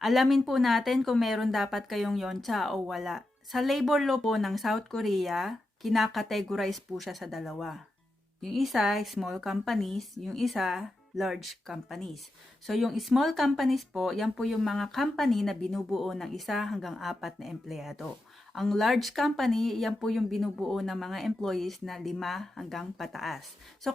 Alamin po natin kung meron dapat kayong yoncha o wala. Sa labor law po ng South Korea, kinakategorize po siya sa dalawa. Yung isa, small companies. Yung isa, large companies. So, yung small companies po, yan po yung mga company na binubuo ng isa hanggang apat na empleyado. Ang large company, yan po yung binubuo ng mga employees na lima hanggang pataas. So,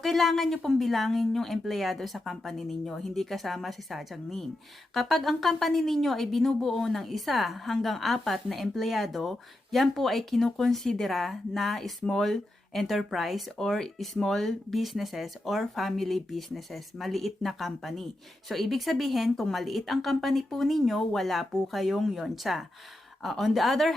kailangan nyo pong bilangin yung empleyado sa company ninyo, hindi kasama si Sajang Ning. Kapag ang company ninyo ay binubuo ng isa hanggang apat na empleyado, yan po ay kinukonsidera na small enterprise or small businesses or family businesses, maliit na company. So, ibig sabihin, kung maliit ang company po ninyo, wala po kayong yoncha. Uh, on the other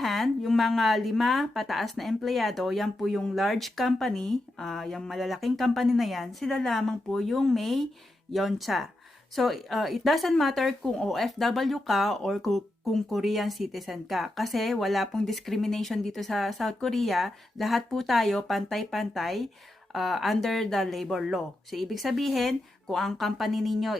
hand, yung mga lima pataas na empleyado, yan po yung large company, uh, yung malalaking company na yan, sila lamang po yung may yoncha. So, uh, it doesn't matter kung OFW ka or kung, kung Korean citizen ka. Kasi wala pong discrimination dito sa South Korea. Lahat po tayo pantay-pantay uh, under the labor law. So, ibig sabihin, kung ang company ninyo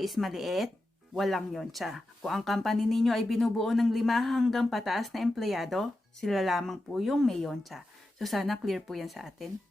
is maliit, walang yoncha. Kung ang company ninyo ay binubuo ng lima hanggang pataas na empleyado, sila lamang po yung may yoncha. So, sana clear po yan sa atin.